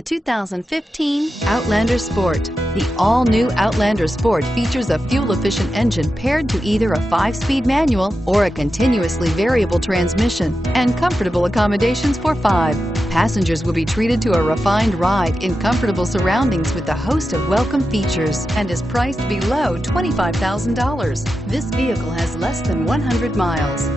The 2015 Outlander Sport. The all-new Outlander Sport features a fuel-efficient engine paired to either a 5-speed manual or a continuously variable transmission and comfortable accommodations for five. Passengers will be treated to a refined ride in comfortable surroundings with a host of welcome features and is priced below $25,000. This vehicle has less than 100 miles.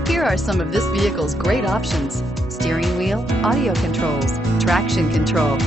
Here are some of this vehicle's great options. Steering wheel, audio controls, traction control,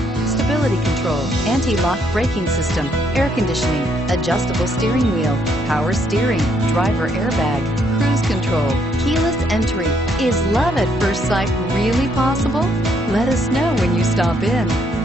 stability control, anti-lock braking system, air conditioning, adjustable steering wheel, power steering, driver airbag, cruise control, keyless entry. Is love at first sight really possible? Let us know when you stop in.